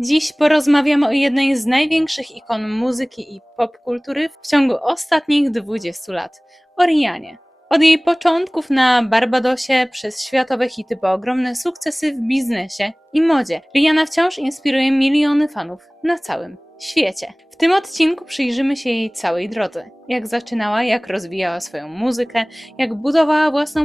Dziś porozmawiamy o jednej z największych ikon muzyki i popkultury w ciągu ostatnich 20 lat o Rianie. Od jej początków na Barbadosie przez światowe hity po ogromne sukcesy w biznesie i modzie, Rihanna wciąż inspiruje miliony fanów na całym świecie. W tym odcinku przyjrzymy się jej całej drodze. Jak zaczynała, jak rozwijała swoją muzykę, jak budowała własną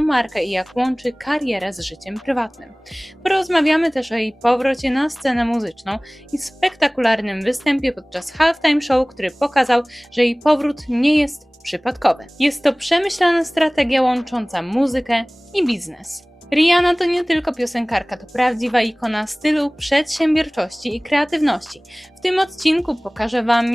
markę i jak łączy karierę z życiem prywatnym. Porozmawiamy też o jej powrocie na scenę muzyczną i spektakularnym występie podczas halftime show, który pokazał, że jej powrót nie jest przypadkowy. Jest to przemyślana strategia łącząca muzykę i biznes. Rihanna to nie tylko piosenkarka, to prawdziwa ikona stylu, przedsiębiorczości i kreatywności. W tym odcinku pokażę Wam,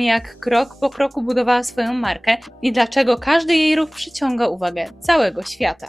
jak krok po kroku budowała swoją markę i dlaczego każdy jej ruch przyciąga uwagę całego świata.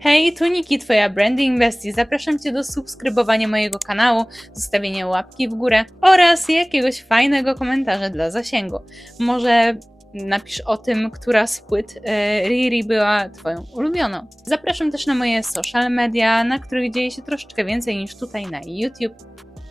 Hej, tu Niki, Twoja Branding Bestie. Zapraszam Cię do subskrybowania mojego kanału, zostawienia łapki w górę oraz jakiegoś fajnego komentarza dla zasięgu. Może napisz o tym, która z płyt e, Riri była Twoją ulubioną. Zapraszam też na moje social media, na których dzieje się troszeczkę więcej niż tutaj na YouTube.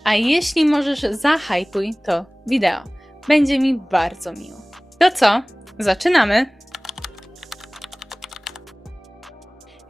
A jeśli możesz, zahajpuj to wideo. Będzie mi bardzo miło. To co? Zaczynamy!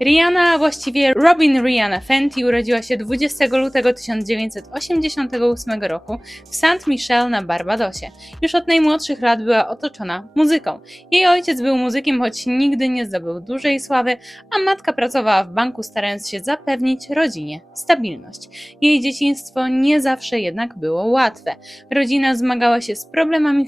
Rihanna, właściwie Robin Rihanna Fenty urodziła się 20 lutego 1988 roku w St. Michel na Barbadosie. Już od najmłodszych lat była otoczona muzyką. Jej ojciec był muzykiem, choć nigdy nie zdobył dużej sławy, a matka pracowała w banku, starając się zapewnić rodzinie stabilność. Jej dzieciństwo nie zawsze jednak było łatwe. Rodzina zmagała się z problemami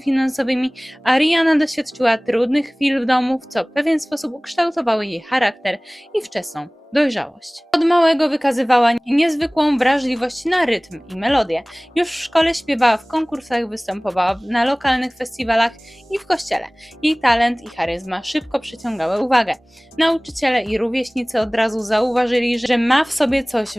finansowymi, a Rihanna doświadczyła trudnych chwil w domu, co w pewien sposób ukształtowały jej charakter i wczesną dojrzałość. Od małego wykazywała niezwykłą wrażliwość na rytm i melodię. Już w szkole śpiewała w konkursach, występowała na lokalnych festiwalach i w kościele. Jej talent i charyzma szybko przyciągały uwagę. Nauczyciele i rówieśnicy od razu zauważyli, że ma w sobie coś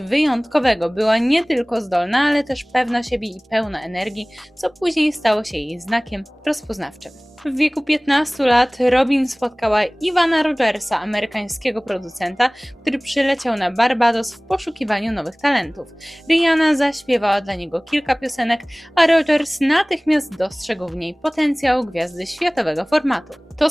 wyjątkowego. Była nie tylko zdolna, ale też pewna siebie i pełna energii, co później stało się jej znakiem rozpoznawczym. W wieku 15 lat Robin spotkała Ivana Rogersa, amerykańskiego producenta, który przyleciał na Barbados w poszukiwaniu nowych talentów. Rihanna zaśpiewała dla niego kilka piosenek, a Rogers natychmiast dostrzegł w niej potencjał gwiazdy światowego formatu. To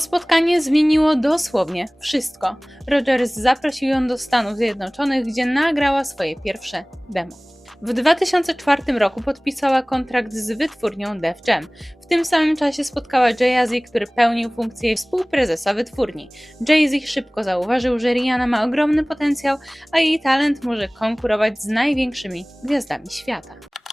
spotkanie zmieniło dosłownie wszystko. Rogers zaprosił ją do Stanów Zjednoczonych, gdzie nagrała swoje pierwsze demo. W 2004 roku podpisała kontrakt z wytwórnią Def Jam. W tym samym czasie spotkała Jay-Z, który pełnił funkcję współprezesa wytwórni. Jay-Z szybko zauważył, że Rihanna ma ogromny potencjał, a jej talent może konkurować z największymi gwiazdami świata.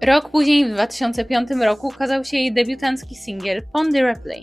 Rok później, w 2005 roku, ukazał się jej debiutancki singiel Pon the Replay.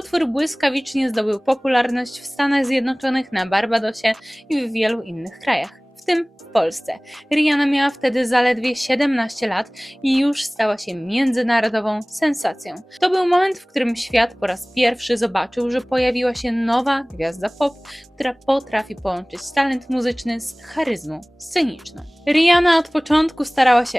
Utwór błyskawicznie zdobył popularność w Stanach Zjednoczonych, na Barbadosie i w wielu innych krajach, w tym w Polsce. Rihanna miała wtedy zaledwie 17 lat i już stała się międzynarodową sensacją. To był moment, w którym świat po raz pierwszy zobaczył, że pojawiła się nowa gwiazda pop, która potrafi połączyć talent muzyczny z charyzmą sceniczną. Rihanna od początku starała się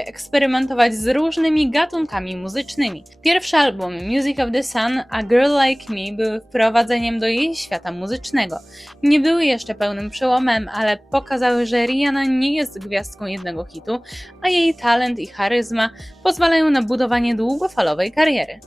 eksperymentować z różnymi gatunkami muzycznymi. Pierwsze albumy Music of the Sun a Girl Like Me były wprowadzeniem do jej świata muzycznego. Nie były jeszcze pełnym przełomem, ale pokazały, że Rihanna nie jest gwiazdką jednego hitu, a jej talent i charyzma pozwalają na budowanie długofalowej kariery.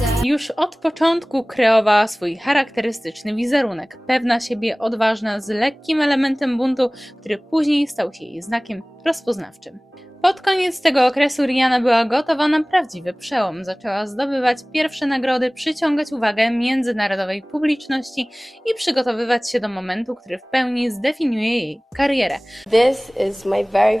Już od początku kreowała swój charakterystyczny wizerunek, pewna siebie, odważna, z lekkim elementem buntu, który później stał się jej znakiem rozpoznawczym. Pod koniec tego okresu Rihanna była gotowa na prawdziwy przełom. Zaczęła zdobywać pierwsze nagrody, przyciągać uwagę międzynarodowej publiczności i przygotowywać się do momentu, który w pełni zdefiniuje jej karierę. This is my very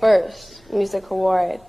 first music award.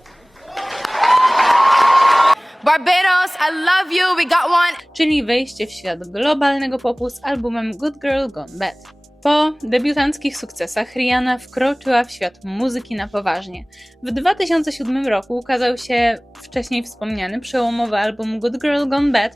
Barbados, I love you. We got one. czyli wejście w świat globalnego popu z albumem Good Girl Gone Bad. Po debiutanckich sukcesach Rihanna wkroczyła w świat muzyki na poważnie. W 2007 roku ukazał się wcześniej wspomniany przełomowy album Good Girl Gone Bad,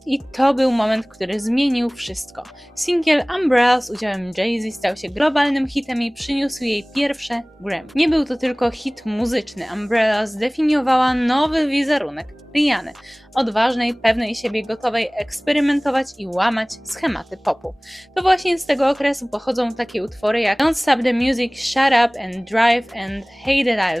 I to był moment, który zmienił wszystko. Singiel Umbrella z udziałem Jay-Z stał się globalnym hitem i przyniósł jej pierwsze Grammy. Nie był to tylko hit muzyczny. Umbrella zdefiniowała nowy wizerunek Rihanny, odważnej, pewnej siebie, gotowej eksperymentować i łamać schematy popu. To właśnie z tego okresu pochodzą takie utwory jak Don't Stop the Music, Shut Up and Drive and Hey That I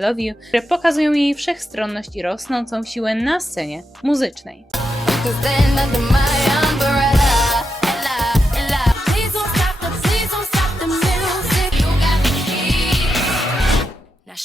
Love You, które pokazują jej wszechstronność i rosnącą siłę na scenie muzycznej.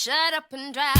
Shut up and drive.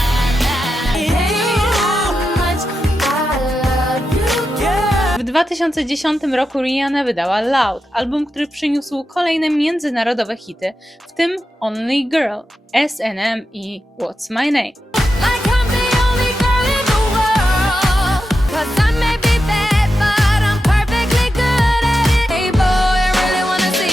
W 2010 roku Rihanna wydała Loud, album, który przyniósł kolejne międzynarodowe hity, w tym Only Girl, S&M i What's My Name. Like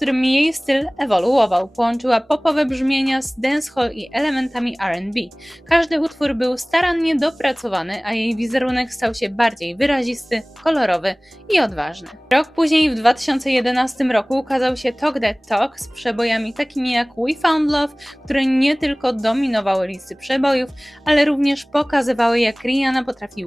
którym jej styl ewoluował, połączyła popowe brzmienia z dancehall i elementami R&B. Każdy utwór był starannie dopracowany, a jej wizerunek stał się bardziej wyrazisty, kolorowy i odważny. Rok później, w 2011 roku, ukazał się Talk That Talk z przebojami takimi jak We Found Love, które nie tylko dominowały listy przebojów, ale również pokazywały, jak Rihanna potrafi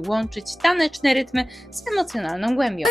łączyć taneczne rytmy z emocjonalną głębią.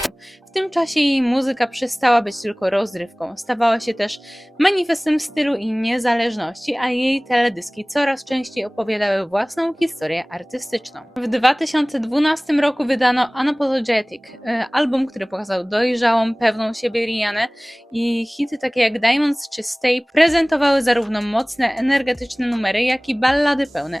Tym czasie jej muzyka przestała być tylko rozrywką, stawała się też manifestem stylu i niezależności, a jej teledyski coraz częściej opowiadały własną historię artystyczną. W 2012 roku wydano Unapologetic, e, album, który pokazał dojrzałą, pewną siebie Rihanę i hity takie jak Diamonds czy Stay prezentowały zarówno mocne, energetyczne numery, jak i ballady pełne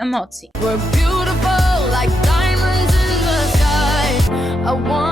emocji. I want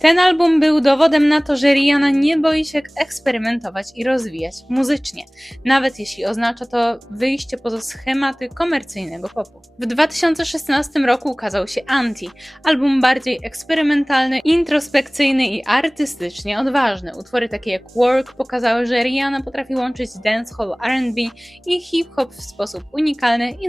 Ten album był dowodem na to, że Rihanna nie boi się eksperymentować i rozwijać muzycznie, nawet jeśli oznacza to wyjście poza schematy komercyjnego popu. W 2016 roku ukazał się Anti, album bardziej eksperymentalny, introspekcyjny i artystycznie odważny. Utwory takie jak Work pokazały, że Rihanna potrafi łączyć dancehall, R&B i hip-hop w sposób unikalny i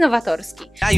nowatorski. Now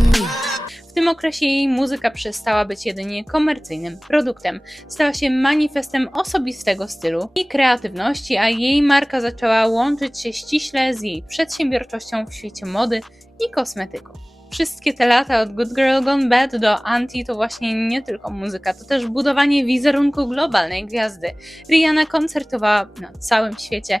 tym okresie jej muzyka przestała być jedynie komercyjnym produktem. Stała się manifestem osobistego stylu i kreatywności, a jej marka zaczęła łączyć się ściśle z jej przedsiębiorczością w świecie mody i kosmetyków. Wszystkie te lata od Good Girl Gone Bad do Anti to właśnie nie tylko muzyka, to też budowanie wizerunku globalnej gwiazdy. Rihanna koncertowała na całym świecie,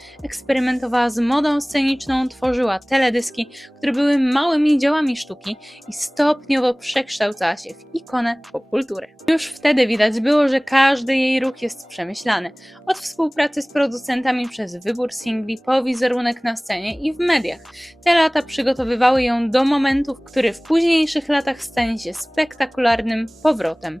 eksperymentowała z modą sceniczną, tworzyła teledyski, które były małymi dziełami sztuki i stopniowo przekształcała się w ikonę popkultury. Już wtedy widać było, że każdy jej ruch jest przemyślany. Od współpracy z producentami przez wybór singli po wizerunek na scenie i w mediach. Te lata przygotowywały ją do momentów, który w późniejszych latach stanie się spektakularnym powrotem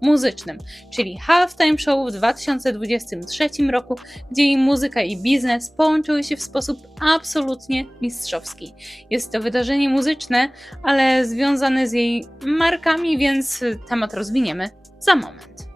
muzycznym, czyli Halftime Show w 2023 roku, gdzie jej muzyka i biznes połączyły się w sposób absolutnie mistrzowski. Jest to wydarzenie muzyczne, ale związane z jej markami, więc temat rozwiniemy za moment.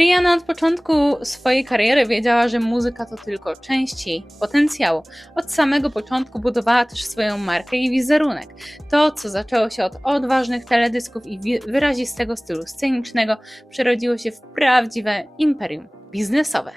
Rihanna od początku swojej kariery wiedziała, że muzyka to tylko część jej potencjału. Od samego początku budowała też swoją markę i wizerunek. To, co zaczęło się od odważnych teledysków i wyrazistego stylu scenicznego, przerodziło się w prawdziwe imperium biznesowe.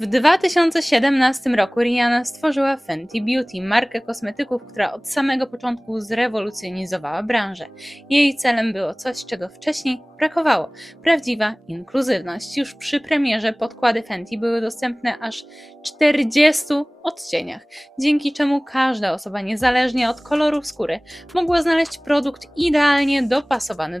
W 2017 roku Rihanna stworzyła Fenty Beauty, markę kosmetyków, która od samego początku zrewolucjonizowała branżę. Jej celem było coś, czego wcześniej brakowało prawdziwa inkluzywność. Już przy premierze podkłady Fenty były dostępne aż 40 odcieniach, dzięki czemu każda osoba, niezależnie od koloru skóry, mogła znaleźć produkt idealnie dopasowany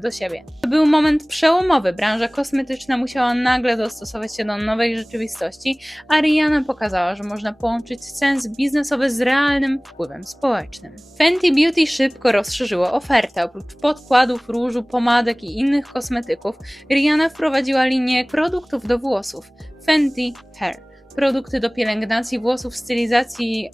do siebie. To był moment przełomowy. Branża kosmetyczna musiała nagle dostosować się do nowej rzeczywistości, a Rihanna pokazała, że można połączyć sens biznesowy z realnym wpływem społecznym. Fenty Beauty szybko rozszerzyło ofertę. Oprócz podkładów, różu, pomadek i innych kosmetyków, Rihanna wprowadziła linię produktów do włosów Fenty Hair. produkty do pielęgnacji włosów, stylizacji,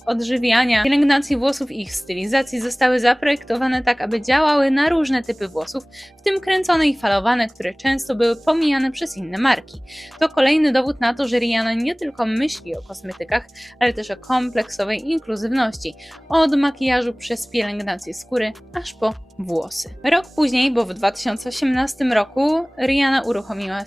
odżywiania, pielęgnacji włosów i ich stylizacji zostały zaprojektowane tak, aby działały na różne typy włosów, w tym kręcone i falowane, które często były pomijane przez inne marki. To kolejny dowód na to, że Rihanna nie tylko myśli o kosmetykach, ale też o kompleksowej inkluzywności, od makijażu przez pielęgnację skóry, aż po włosy. Rok później, bo w 2018 roku, Rihanna uruchomiła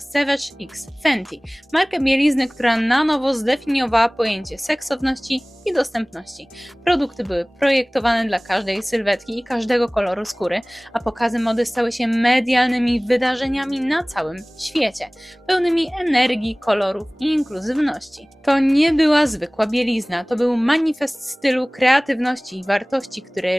Savage X Fenty, markę bielizny, która na nowo zdefiniowała pojęcie seksowności i dostępności. Produkty były projektowane dla każdej sylwetki i każdego koloru skóry, a pokazy mody stały się medialnymi wydarzeniami na całym świecie, pełnymi energii, kolorów i inkluzywności. To nie była zwykła bielizna, to był manifest stylu, kreatywności i wartości, które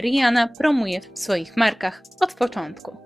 Rihanna promuje w swoich markach od początku.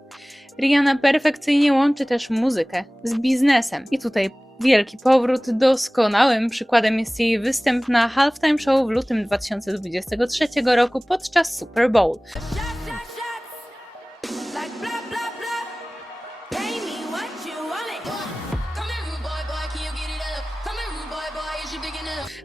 Rihanna perfekcyjnie łączy też muzykę z biznesem. I tutaj wielki powrót. Doskonałym przykładem jest jej występ na Halftime Show w lutym 2023 roku podczas Super Bowl.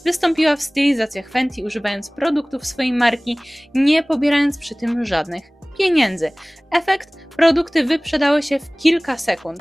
Wystąpiła w stylizacjach Fenty, używając produktów swojej marki, nie pobierając przy tym żadnych pieniędzy. Efekt? Produkty wyprzedały się w kilka sekund.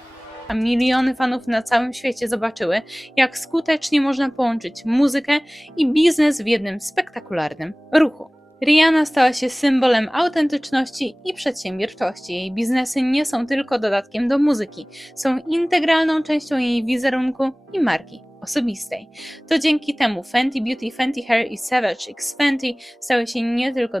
A miliony fanów na całym świecie zobaczyły, jak skutecznie można połączyć muzykę i biznes w jednym spektakularnym ruchu. Rihanna stała się symbolem autentyczności i przedsiębiorczości. Jej biznesy nie są tylko dodatkiem do muzyki, są integralną częścią jej wizerunku i marki osobistej. To dzięki temu Fenty Beauty, Fenty Hair i Savage X Fenty stały się nie tylko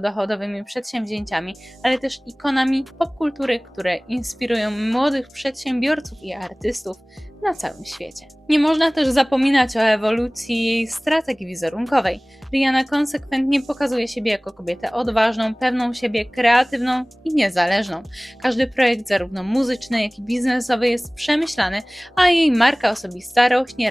dochodowymi przedsięwzięciami, ale też ikonami popkultury, które inspirują młodych przedsiębiorców i artystów na całym świecie. Nie można też zapominać o ewolucji jej strategii wizerunkowej. Rihanna konsekwentnie pokazuje siebie jako kobietę odważną, pewną siebie, kreatywną i niezależną. Każdy projekt, zarówno muzyczny, jak i biznesowy, jest przemyślany, a jej marka osobista rośnie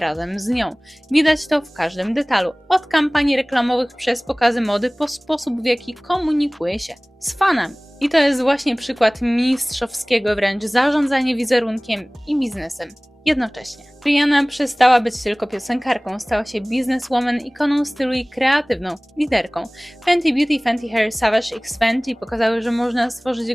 razem z nią. Widać to w każdym detalu, od kampanii reklamowych przez pokazy mody po sposób, w jaki komunikuje się z fanami. I to jest właśnie przykład mistrzowskiego wręcz zarządzania wizerunkiem i biznesem jednocześnie. Rihanna przestała być tylko piosenkarką, stała się bizneswoman, ikoną stylu i kreatywną liderką. Fenty Beauty, Fenty Hair, Savage X Fenty pokazały, że można stworzyć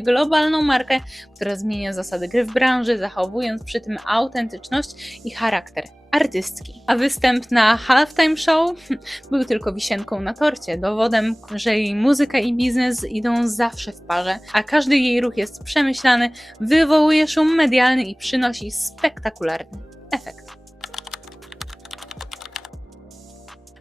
globalną markę, która zmienia zasady gry w branży, zachowując przy tym autentyczność i charakter artystki. A występ na Halftime Show był tylko wisienką na torcie, dowodem, że jej muzyka i biznes idą zawsze w parze, a każdy jej ruch jest przemyślany, wywołuje szum medialny i przynosi spektakularny efekt.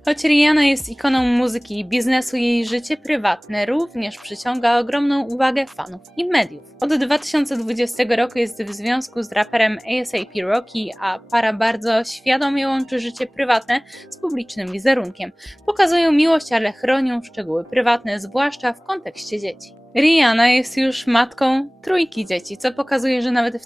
Choć Rihanna jest ikoną muzyki i biznesu, jej życie prywatne również przyciąga ogromną uwagę fanów i mediów. Od 2020 roku jest w związku z raperem ASAP Rocky, a para bardzo świadomie łączy życie prywatne z publicznym wizerunkiem. Pokazują miłość, ale chronią szczegóły prywatne, zwłaszcza w kontekście dzieci. Rihanna jest już matką trójki dzieci, co pokazuje, że nawet w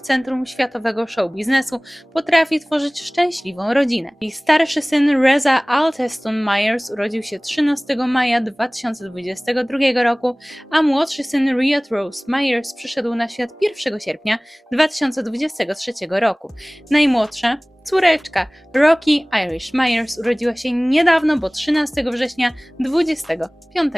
centrum światowego show biznesu potrafi tworzyć szczęśliwą rodzinę. Jej starszy syn Reza Alston Myers urodził się 13 maja 2022 roku, a młodszy syn Riot Rose Myers przyszedł na świat 1 sierpnia 2023 roku. Najmłodsza, córeczka Rocky Irish Myers urodziła się niedawno, bo 13 września 2025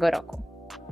roku.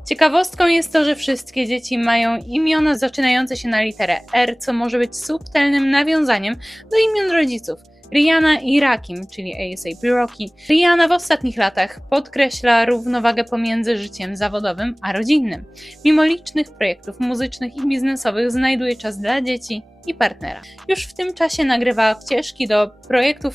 Ciekawostką jest to, że wszystkie dzieci mają imiona zaczynające się na literę R, co może być subtelnym nawiązaniem do imion rodziców. Rihanna i Rakim, czyli ASAP Rocky. Rihanna w ostatnich latach podkreśla równowagę pomiędzy życiem zawodowym a rodzinnym. Mimo licznych projektów muzycznych i biznesowych znajduje czas dla dzieci i partnera. Już w tym czasie nagrywa ścieżki do projektów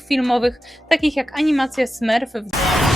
filmowych, takich jak animacja Smurf w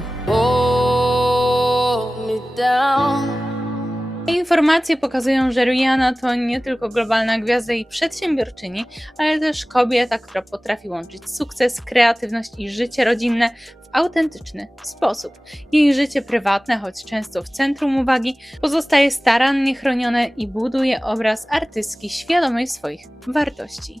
Informacje pokazują, że Rihanna to nie tylko globalna gwiazda i przedsiębiorczyni, ale też kobieta, która potrafi łączyć sukces, kreatywność i życie rodzinne autentyczny sposób. Jej życie prywatne, choć często w centrum uwagi, pozostaje starannie chronione i buduje obraz artystki świadomej swoich wartości.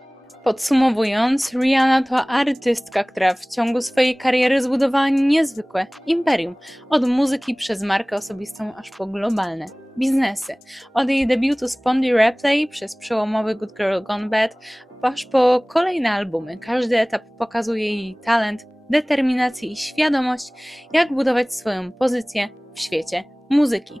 Podsumowując, Rihanna to artystka, która w ciągu swojej kariery zbudowała niezwykłe imperium. Od muzyki przez markę osobistą aż po globalne biznesy. Od jej debiutu Spondy Replay przez przełomowy Good Girl Gone Bad, aż po kolejne albumy. Każdy etap pokazuje jej talent, determinację i świadomość, jak budować swoją pozycję w świecie muzyki.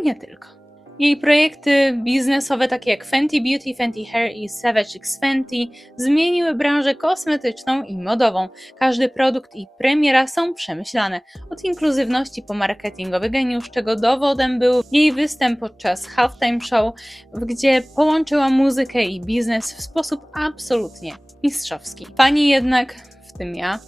I nie tylko. Jej projekty biznesowe, takie jak Fenty Beauty, Fenty Hair i Savage X Fenty, zmieniły branżę kosmetyczną i modową. Każdy produkt i premiera są przemyślane. Od inkluzywności po marketingowy geniusz, czego dowodem był jej występ podczas halftime show, gdzie połączyła muzykę i biznes w sposób absolutnie mistrzowski. Pani jednak tym ja,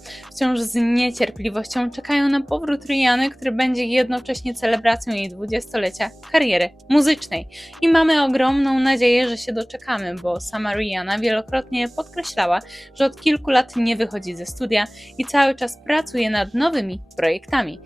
wciąż z niecierpliwością czekają na powrót Riany, który będzie jednocześnie celebracją jej 20-lecia kariery muzycznej. I mamy ogromną nadzieję, że się doczekamy, bo sama Rihanna wielokrotnie podkreślała, że od kilku lat nie wychodzi ze studia i cały czas pracuje nad nowymi projektami.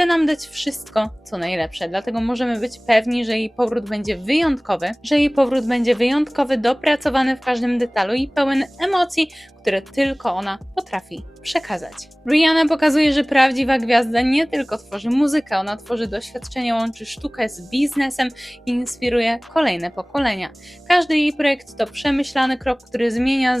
Chce nam dać wszystko, co najlepsze, dlatego możemy być pewni, że jej powrót będzie wyjątkowy, że jej powrót będzie wyjątkowy, dopracowany w każdym detalu i pełen emocji, które tylko ona potrafi przekazać. Rihanna pokazuje, że prawdziwa gwiazda nie tylko tworzy muzykę, ona tworzy doświadczenie, łączy sztukę z biznesem i inspiruje kolejne pokolenia. Każdy jej projekt to przemyślany krok, który zmienia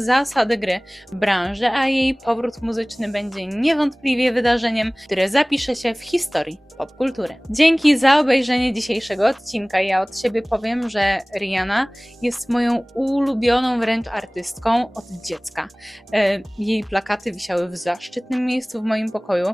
zasady gry w branży, a jej powrót muzyczny będzie niewątpliwie wydarzeniem, które zapisze się w historii popkultury. Dzięki za obejrzenie dzisiejszego odcinka. Ja od siebie powiem, że Rihanna jest moją ulubioną wręcz artystką od dziecka. E, Jej plakaty wisiały w zaszczytnym miejscu w moim pokoju,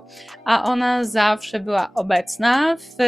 a ona zawsze była obecna w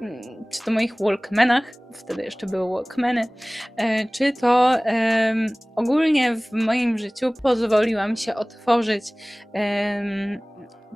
mm, czy to moich Walkmanach, wtedy jeszcze były Walkmany, e, czy to em, ogólnie w moim życiu pozwoliłam się otworzyć em,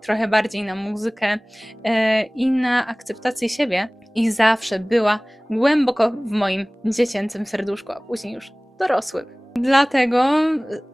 trochę bardziej na muzykę e, i na akceptację siebie i zawsze była głęboko w moim dziecięcym serduszku, a później już dorosłym. Dlatego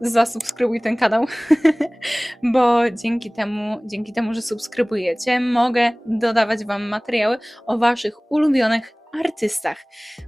zasubskrybuj ten kanał, bo dzięki temu, dzięki temu, że subskrybujecie, mogę dodawać Wam materiały o Waszych ulubionych artystach.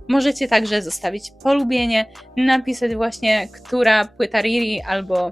Możecie także zostawić polubienie, napisać właśnie, która płyta Riri albo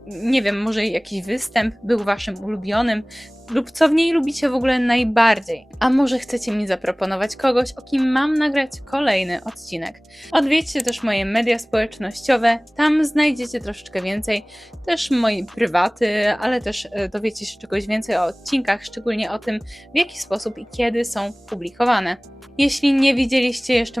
nie wiem, może jakiś występ był Waszym ulubionym, lub co w niej lubicie w ogóle najbardziej. A może chcecie mi zaproponować kogoś, o kim mam nagrać kolejny odcinek. Odwiedźcie też moje media społecznościowe, tam znajdziecie troszeczkę więcej, też mojej prywaty, ale też e, dowiecie się czegoś więcej o odcinkach, szczególnie o tym, w jaki sposób i kiedy są publikowane. Jeśli nie widzieliście jeszcze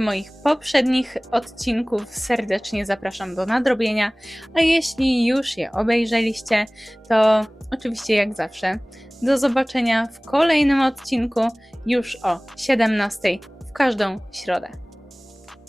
moich poprzednich odcinków, serdecznie zapraszam do nadrobienia, a jeśli już je obejrzeliście, to oczywiście jak zawsze do zobaczenia w kolejnym odcinku już o 17 w każdą środę.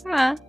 Pa!